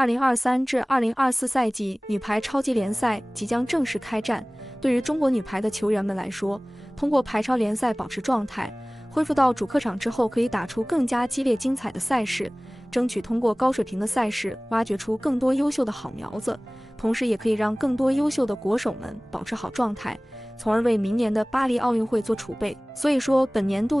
二零二三至二零二四赛季女排超级联赛即将正式开战。对于中国女排的球员们来说，通过排超联赛保持状态，恢复到主客场之后，可以打出更加激烈精彩的赛事，争取通过高水平的赛事挖掘出更多优秀的好苗子，同时也可以让更多优秀的国手们保持好状态，从而为明年的巴黎奥运会做储备。所以说，本年度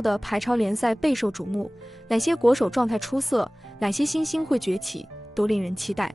的排超联赛备受瞩目，哪些国手状态出色，哪些新星会崛起？都令人期待。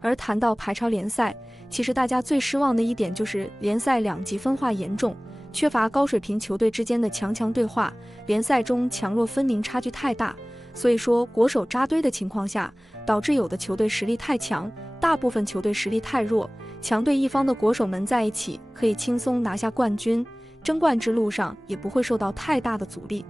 而谈到排超联赛，其实大家最失望的一点就是联赛两极分化严重，缺乏高水平球队之间的强强对话，联赛中强弱分明，差距太大。所以说，国手扎堆的情况下，导致有的球队实力太强，大部分球队实力太弱。强队一方的国手们在一起，可以轻松拿下冠军，争冠之路上也不会受到太大的阻力。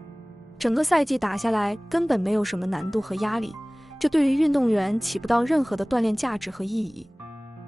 整个赛季打下来，根本没有什么难度和压力。这对于运动员起不到任何的锻炼价值和意义。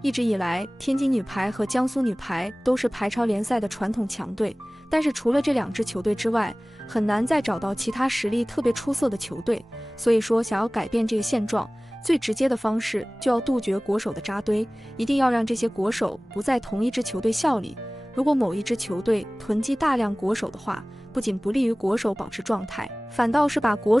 一直以来，天津女排和江苏女排都是排超联赛的传统强队，但是除了这两支球队之外，很难再找到其他实力特别出色的球队。所以说，想要改变这个现状，最直接的方式就要杜绝国手的扎堆，一定要让这些国手不在同一支球队效力。如果某一支球队囤积大量国手的话，不仅不利于国手保持状态，反倒是把国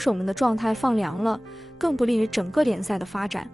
手们的状态放凉了，更不利于整个联赛的发展。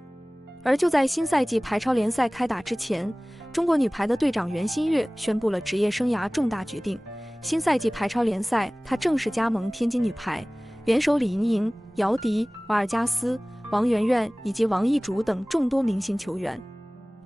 而就在新赛季排超联赛开打之前，中国女排的队长袁心玥宣布了职业生涯重大决定：新赛季排超联赛，她正式加盟天津女排，联手李盈莹、姚迪、瓦尔加斯、王媛媛以及王艺竹等众多明星球员。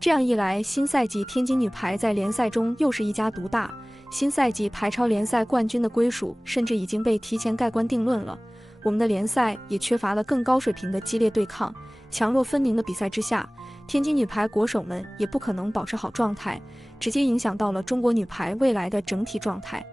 这样一来，新赛季天津女排在联赛中又是一家独大。新赛季排超联赛冠军的归属甚至已经被提前盖棺定论了。我们的联赛也缺乏了更高水平的激烈对抗，强弱分明的比赛之下，天津女排国手们也不可能保持好状态，直接影响到了中国女排未来的整体状态。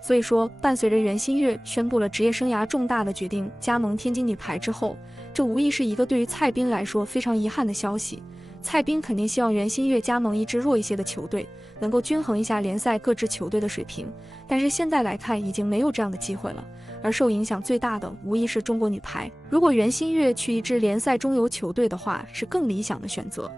所以说，伴随着袁心玥宣布了职业生涯重大的决定，加盟天津女排之后，这无疑是一个对于蔡斌来说非常遗憾的消息。蔡斌肯定希望袁心玥加盟一支弱一些的球队，能够均衡一下联赛各支球队的水平。但是现在来看，已经没有这样的机会了。而受影响最大的，无疑是中国女排。如果袁心玥去一支联赛中游球队的话，是更理想的选择。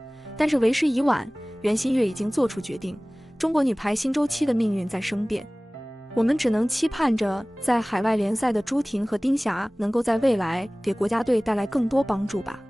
但是为时已晚，袁心玥已经做出决定，中国女排新周期的命运在生变。我们只能期盼着，在海外联赛的朱婷和丁霞能够在未来给国家队带来更多帮助吧。